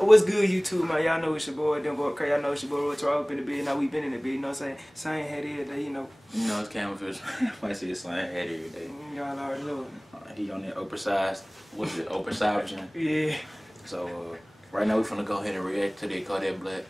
what's good, YouTube, man? Y'all know it's your boy, them boy Craig. Y'all know it's your boy, Roy Troy up in the bed. Now we been in the bed, you know what I'm saying? Same head every day, you know. You know, it's camouflage. I see his slang head every day. Y'all already know. Uh, he on that oversized, what's it, oversized version. Yeah. So, uh, right now we finna go ahead and react to that Kodak Black,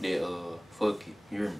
that, uh, fuck it, you hear me?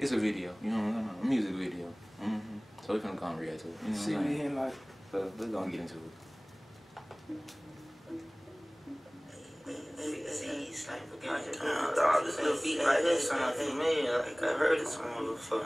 It's a video, you know, what I'm saying? a music video. Mm -hmm. So we finna go and react to it. You know See what I'm me saying? in like. So let's go and get into it. Dog, this little beat right here sound familiar. Like I heard this one before.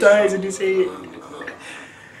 Things in his head.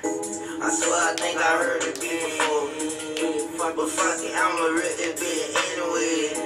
I swear I think I heard it before. But fuck it, I'ma rip this bitch anyway.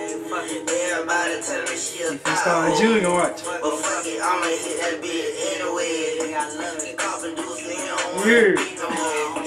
Everybody tell me she a If you start watch. But fuck it, I'ma hit that bitch anyway. I love it, coffin dudes, he don't wanna beat no more.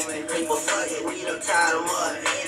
But fuck it, we done tied him up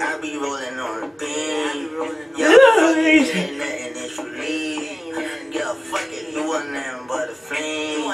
I be rolling on the beam. Yeah. Yeah, fuck it, ain't nothing that you leave. Yeah, fuck it, you want nothing but a flame.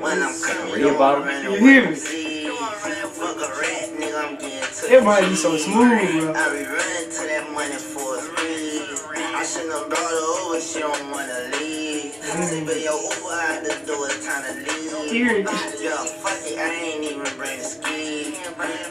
When I'm coming, Real bottom. You hear me? Fuck a rat, nigga, I'm getting to It might be so smooth, bro. I be running to that money for a speed. I shouldn't have brought her over, she don't wanna leave. Mm. But yo, Uber out the door, time to leave. It. Yeah, fuck it, I ain't even bring the ski.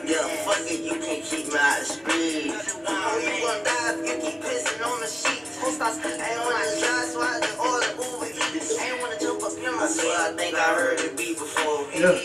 Yeah, you can't keep me out. Oh, you gon' die if you keep pissing on the sheets. I ain't wanna drive, so I just order Uber Eats. I ain't wanna jump up in my seat. I think I heard the beat before. Yeah.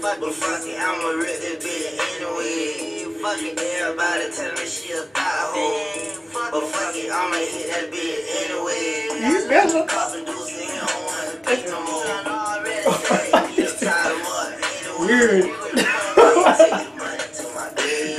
Fuck it, fuck it, I'ma rip this bitch anyway. Fuck it, everybody tell me she a hoe. But fuck it, I'ma hit that bitch anyway. You better. Coffin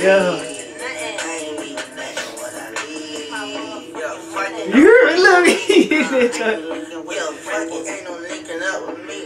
Yeah. I ain't leaving nothing what I leave. Yeah, fuck it. You hear it? Look, he did that. Yeah, fuck it, ain't no linking up with me.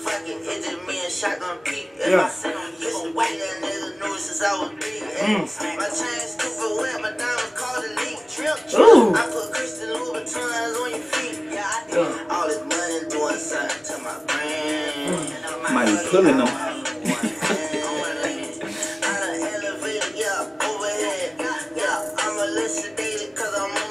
Fuck it, it's just me and Shotgun Pete. eh. Yeah. Used to wait that nigga knew since I was big. Mm. My chain stupid wet, my diamonds called the leak. Drip, drip. Ooh. I put Christian Louboutins on your feet. Yeah, I did. Yeah. All this money doing something to my brain. Might be pulling them.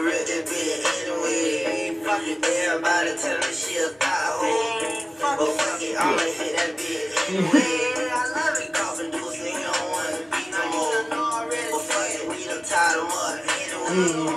It, I'ma rip this bitch anyway. Hey, fuck it, everybody tell me she a thought hoe. But fuck it, I'ma hit that bitch anyway. I love it, coffin dudes, they don't wanna beat no more. But fuck it, we done tied 'em up anyway. Mm.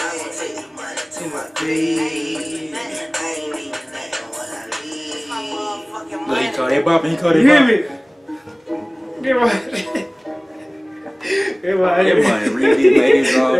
I gon' take the money to my grave. I ain't leaving nothing what I leave. My motherfucking Look, he money. called that bop and he called You that hear bop. me? Get right. Get right. Everybody really made it all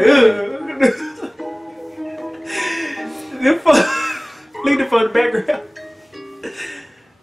The fuck. Leave the for the background.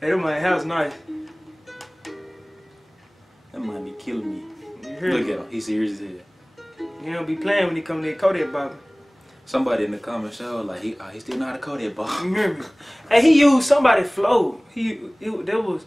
Hey, my house nice. That might be killing me. Look at him. He's serious as hell. You don't be playing when he come to that Kodak Bobby. Somebody in the comments show like he uh, he still know how to code that ball. You hear me? Hey, he used somebody flow. He it, there was.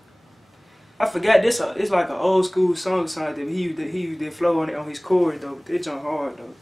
I forgot this. uh, It's like an old school song song that he used. The, he used that flow on it on his chord though. It's on hard though.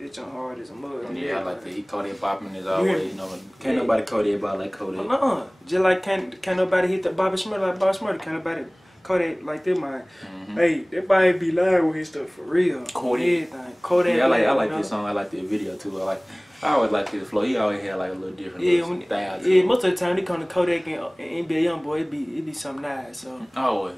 It jump hard as a mud. Yeah, I like that. He called that bopping as Yeah. You know, can't nobody code that ball like Kodak. But uh, just like can't can't nobody hit the Bobby Shmurda like Bobby Shmurda. Can't nobody Kodak like that man. Mhm. Hey, that body be lying with his stuff for real. Kodak. Kodak. Yeah, I like I like this song. I like the video too. I like I always like his flow. He always had like a little different Yeah, when, style. yeah. Most of the time they come to Kodak and, and NBA Young Boy, it be it be something nice. So Always.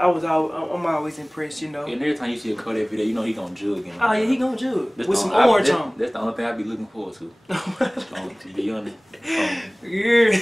I was al I'm always impressed, you know. And every time you see a Kodak video, you know he gonna jug. Know? Oh yeah, he gonna do That's with some only- I- orange that's, on. That's the only thing I be looking forward to. on TV, on Yeah.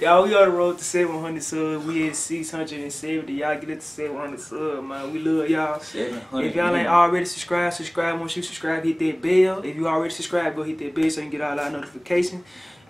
Y'all, we on the road to 700 subs. We at 670. Y'all get it to 700 subs, man. We love y'all. 700. If y'all ain't already subscribed, subscribe. Once you subscribe, hit that bell. If you already subscribed, go hit that bell so you can get all our notifications.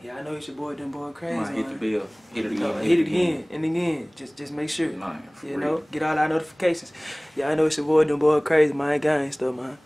Yeah, I know it's your boy, them boy crazy. Hit the bell. Hit it again. hit it again and again. Just just make sure. For You real. know, get all our notifications. Yeah, I know it's your boy, them boy crazy, my Gang stuff, man.